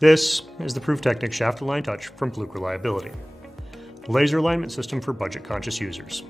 This is the Pruftechnik Shaft Align Touch from Fluke Reliability, the laser alignment system for budget-conscious users.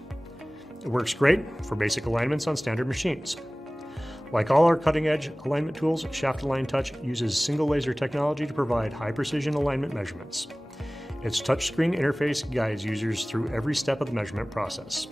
It works great for basic alignments on standard machines. Like all our cutting-edge alignment tools, Shaft Align Touch uses single laser technology to provide high-precision alignment measurements. Its touchscreen interface guides users through every step of the measurement process.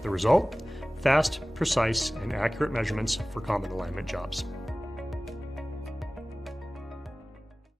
The result? Fast, precise, and accurate measurements for common alignment jobs.